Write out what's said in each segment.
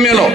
సమయంలో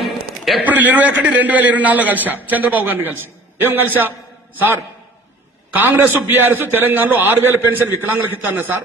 ఏప్రిల్ ఇరవై ఒకటి రెండు వేల ఇరవై నాలుగులో కలిసా? చంద్రబాబు గారిని కలిసి. ఏం కలిసా? సార్ కాంగ్రెస్ బీఆర్ఎస్ తెలంగాణలో ఆరు వేల పెన్షన్ వికలాంగులకు ఇస్తాను సార్.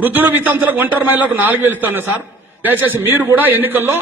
వృద్ధుల వితంతులకు ఒంటరి మహిళలకు నాలుగు వేలు ఇస్తాను సార్. దయచేసి మీరు కూడా ఎన్నికల్లో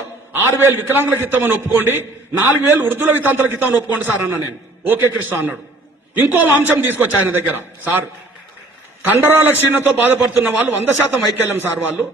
ఆరు వేలు వికలాంగులకు ఇస్తామని ఒప్పుకోండి. నాలుగు వేలు వృద్ధుల వితంతులకు ఇస్తామని ఒప్పుకోండి సార్ అన్న నేను. ఓకే కృష్ణ అన్నాడు. ఇంకో అంశం తీసుకొచ్చి ఆయన దగ్గర. సార్ కండరాల క్షీణతో బాధపడుతున్న వాళ్ళు వంద శాతం వైకల్యం సార్ వాళ్ళు.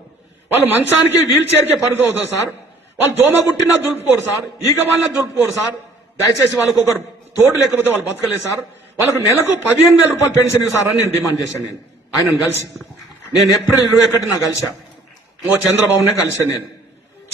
వాళ్ళు మంచానికి వీల్ చైర్కే పరిధి అవుతారు సార్. వాళ్ళు దోమ గుట్టినా దులుపుకోరు సార్ ఈగ వాళ్ళని దులుపుకోరు సార్. దయచేసి వాళ్ళకు ఒకరు తోడు లేకపోతే వాళ్ళు బతకలేదు సార్. వాళ్ళకు నెలకు పదిహేను వేల రూపాయలు పెన్షన్ సార్ అని నేను డిమాండ్ చేశాను నేను. ఆయనను కలిసి. నేను ఏప్రిల్ ఇరవై ఒకటి నా కలిసా ఓ చంద్రబాబునే కలిసా నేను.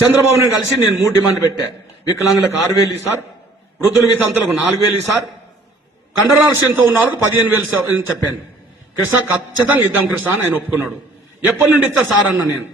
చంద్రబాబుని కలిసి నేను మూడు డిమాండ్ పెట్టా. వికలాంగులకు ఆరు వేలు సార్. వృద్ధుల వితంతులకు నాలుగు వేలు సార్. కండరాల క్షీణతో ఉన్న వాళ్ళకు పదిహేను వేలు అని చెప్పాను. కృష్ణ ఖచ్చితంగా ఇద్దాం కృష్ణ అని ఆయన ఒప్పుకున్నాడు. ఎప్పటి నుండి ఇస్తా సార్ అన్న నేను.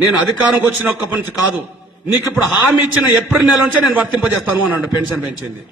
నేను అధికారంకి వచ్చిన ఒక్కప్పటి నుంచి కాదు. నీకు ఇప్పుడు హామీ ఇచ్చిన ఏప్రిల్ నెల నుంచే నేను వర్తింపజేస్తాను అన్నాడు పెన్షన్ పెంచింది.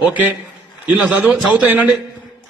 ఓకే. ఇలా చదువు చదువుతాయినండి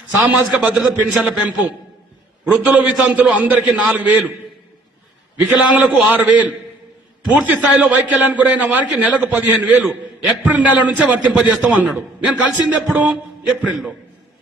సామాజిక భద్రత పెన్షన్ల పెంపు. వృద్ధులు వితంతులు అందరికీ నాలుగు వేలు. వికలాంగులకు ఆరు వేలు. పూర్తి స్థాయిలో వైకల్యానికి గురైన వారికి నెలకు పదిహేను వేలు. ఏప్రిల్ నెల నుంచే వర్తింపజేస్తాం అన్నాడు. నేను కలిసింది ఎప్పుడు? ఏప్రిల్లో.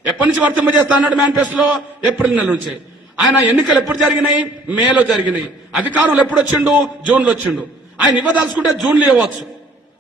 ఎప్పటి నుంచి వర్తింపజేస్తా అన్నాడు మేనిఫెస్టోలో ఏప్రిల్ నెల నుంచే. ఆయన ఎన్నికలు ఎప్పుడు జరిగినాయి? మేలో జరిగినాయి. అధికారులు ఎప్పుడు వచ్చిండు? జూన్లో వచ్చిండు. ఆయన ఇవ్వదలుచుకుంటే జూన్లో ఇవ్వచ్చు.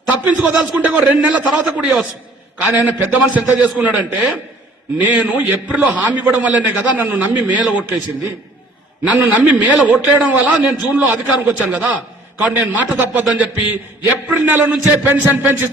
తప్పించుకోదలుచుకుంటే రెండు నెలల తర్వాత కూడా ఇవ్వచ్చు. కానీ ఆయన పెద్ద మనిషి ఎంత చేసుకున్నాడంటే నేను ఏప్రిల్లో హామీ ఇవ్వడం వల్లనే కదా నన్ను నమ్మి మేల ఓట్లేసింది. నన్ను నమ్మి మేల ఓట్లేయడం వల్ల నేను జూన్లో అధికారంకి వచ్చాను కదా. కాబట్టి నేను మాట తప్పొద్దని చెప్పి ఏప్రిల్ నెల నుంచే పెన్షన్ పెంచిస్తాను